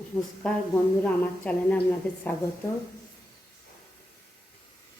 নমস্কার বন্ধুরা, আমার চ্যানেলে আপনাদের স্বাগত।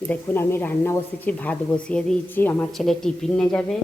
দেখুন, আমি রান্না বসেছি, ভাত বসিয়ে দিয়েছি। আমার ছেলে টিফিন নিয়ে যাবে,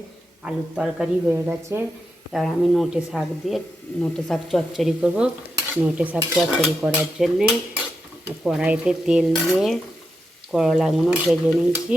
আলুর তরকারি হয়ে গেছে। আর আমি নোটে শাক দিয়ে, নোটে শাক চচ্চড়ি করব। নোটে শাক চচ্চড়ি করার জন্যে কড়াইতে তেল দিয়ে করলাগুলো ভেজে নিয়েছি।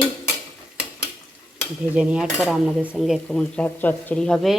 ভেজে নেওয়ার পর আপনাদের সঙ্গে কোন শাক চচ্চড়ি হবে।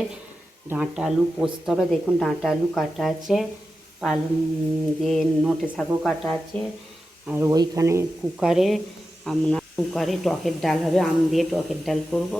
ডাঁটা আলু পোস্ত হবে। দেখুন, ডাঁটা আলু কাটা আছে। পালং দিয়ে নোটে শাকও কাটা আছে। আর ওইখানে কুকারে আমরা কুকারে টকের ডাল হবে, আম দিয়ে টকের ডাল করব,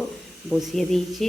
বসিয়ে দিয়েছি।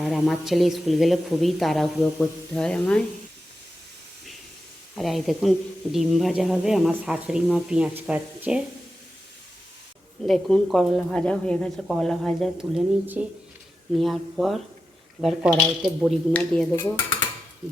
আর আমার ছেলে স্কুল গেলে খুবই তাড়াহুড়ো করতে হয় আমায়। আর এই দেখুন, ডিম ভাজা হবে, আমার শাশুড়ি মা পেঁয়াজ কাটছে। দেখুন, করলা ভাজা হয়ে গেছে, করলা ভাজা তুলে নিয়েছি। নেওয়ার পর এবার কড়াইতে বড়িগুলো দিয়ে দেবো।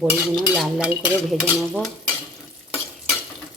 বড়িগুলো লাল লাল করে ভেজে নেব।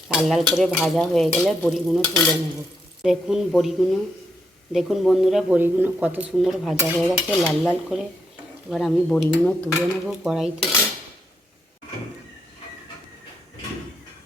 লাল লাল করে ভাজা হয়ে গেলে বড়িগুলো তুলে নেব। দেখুন বড়িগুলো, দেখুন বন্ধুরা বড়িগুলো কত সুন্দর ভাজা হয়ে গেছে লাল লাল করে। এবার আমি বড়িগুলো তুলে নেব কড়াই থেকে।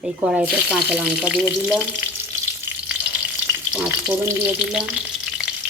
এই কড়াইতে কাঁচা লঙ্কা দিয়ে দিলাম, পাঁচ ফোড়ন দিয়ে দিলাম,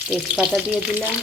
তেজপাতা দিয়ে দিলাম,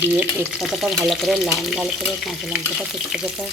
দিয়ে তেজপাতাটা ভালো করে লাল লাল করে কাঁচা লঙ্কাটা তেজপাতাটা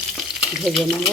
ভেজে নেব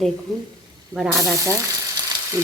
দেখুন এবার আদাটা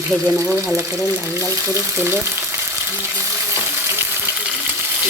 ভেজে নেব ভালো করে লাল লাল করে তেলে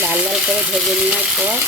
লাল লাল করে ভেজে নেওয়ার পর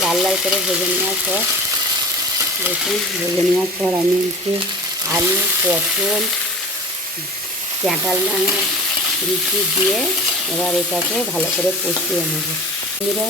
লাল লাল করে ভেজে নেওয়ার পর দেখুন ভেজে নেওয়ার পর আমি হচ্ছে আলু পটল চাঁটাল ডাঙা রুটি দিয়ে এবার এটাকে ভালো করে কষিয়ে নেব। বন্ধুরা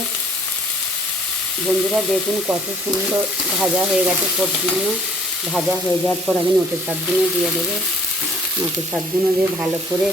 বন্ধুরা, দেখুন কত সুন্দর ভাজা হয়ে গেছে সবজিগুলো ভাজা হয়ে যাওয়ার পর আমি নোটের শাকগুলো দিয়ে দেবো। নোটের শাকগুলো দিয়ে ভালো করে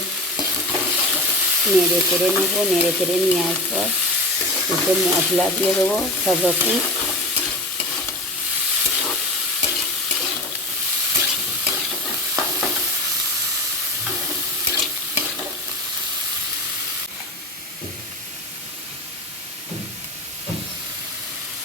নেড়ে করে নেব, নেড়ে করে নেওয়ার পর একটু মশলা দিয়ে দেবো সব রকম।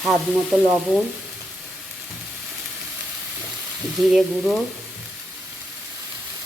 স্বাদ মতো লবণ, জিরে গুঁড়ো,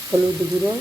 হলুদ গুঁড়ো,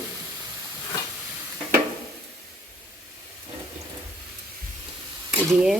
দিয়ে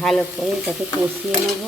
ভালো করে এটাকে কষিয়ে নেব।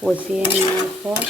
কষিয়ে নেওয়ার পর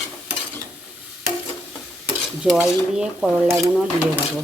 জল দিয়ে করলাগুলো দিয়ে দেবো।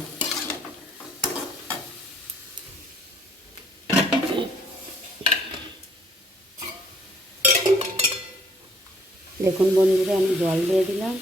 দেখুন বন্ধুরা, আমি জল দিয়ে দিলাম।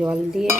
জল দিয়ে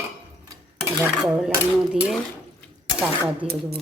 এবার করলাগুলো দিয়ে টাকা দিয়ে দেবো।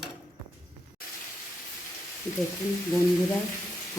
দেখুন বন্ধুরা,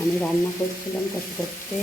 আমি রান্না করছিলাম করতে করতে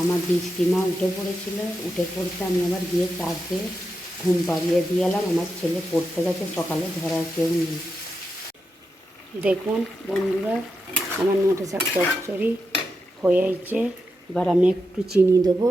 আমার বৃষ্টিমা উঠে পড়েছিল। উঠে পড়তে আমি আবার গিয়ে চাপে ঘুম পাড়িয়ে দিয়ে এলাম। আমার ছেলে পড়তে গেছে, সকালে ধরার কেউ নেই। দেখুন বন্ধুরা, আমার নোটে শাক চচ্চড়ি হয়েছে। এবার আমি একটু চিনি দেবো।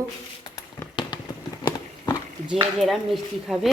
যে যেরাম মিষ্টি খাবে,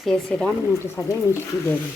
সে সেরাম নোটে শাকে মিষ্টি দেবে।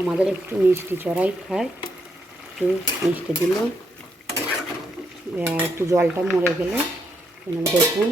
আমাদের একটু মিষ্টি চড়াই খায়, একটু মিষ্টি দিল একটু জলটা মরে গেলে দেখুন,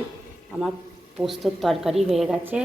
আমার পোস্তর তরকারি হয়ে গেছে,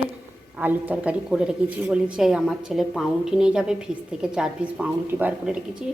আলুর তরকারি করে রেখেছি বলেছি আমার ছেলে পাউরুটি নিয়ে যাবে ফিস থেকে চার পিস পাউরুটি বার করে রেখেছি,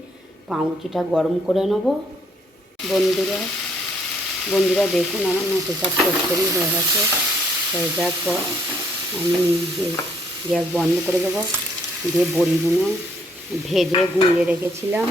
পাউরুটিটা গরম করে নেব। বন্ধুরা বন্ধুরা দেখুন, আমার নোটে সব তরকারি হয়ে গেছে। হয়ে যাওয়ার পর আমি গ্যাস বন্ধ করে দেবো, দিয়ে বড়িগুলো ভেজে গুঁড়িয়ে রেখেছিলাম।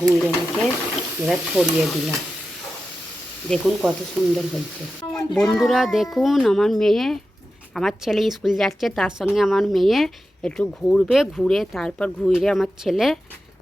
গুঁড়িয়ে রেখে এবার ছড়িয়ে দিলাম। দেখুন কত সুন্দর হয়েছে। বন্ধুরা, দেখুন আমার মেয়ে, আমার ছেলে স্কুল যাচ্ছে, তার সঙ্গে আমার মেয়ে একটু ঘুরবে, ঘুরে তারপর ঘুরে আমার ছেলে,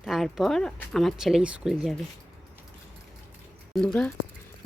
তারপর আমার ছেলে স্কুল যাবে। বন্ধুরা,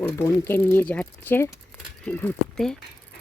ওর বোনকে নিয়ে যাচ্ছে ঘুরতে।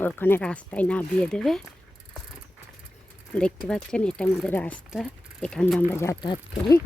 ওখানে রাস্তায় নামিয়ে দেবে। দেখতে পাচ্ছেন, এটা আমাদের রাস্তা। এখান দিয়ে আমরা যাতায়াত করি।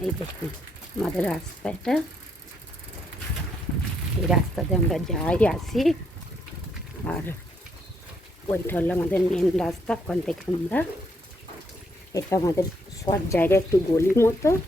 এই দেখুন, আমাদের রাস্তা এটা। এই রাস্তাতে আমরা যাই, আসি। আর ওইটা হলো আমাদের মেন রাস্তা, ওখান থেকে আমরা এটা আমাদের সব জায়গায় একটু গলির মতো।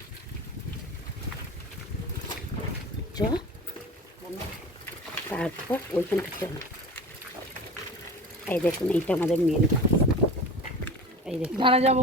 চ। তারপর ওইখানটা চল এই দেখুন এইটা আমাদের মেন এই দেখুন। দাঁড়া যাব।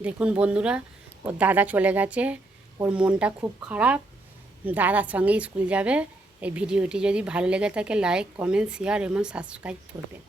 দেখুন বন্ধুরা ওর দাদা চলে গেছে। ওর মনটা খুব খারাপ। দাদার সঙ্গে স্কুল যাবে। এই ভিডিওটি যদি ভালো লেগে থাকে লাইক কমেন্ট শেয়ার এবং সাবস্ক্রাইব করবেন।